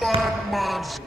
five months.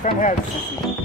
Here, Sissy.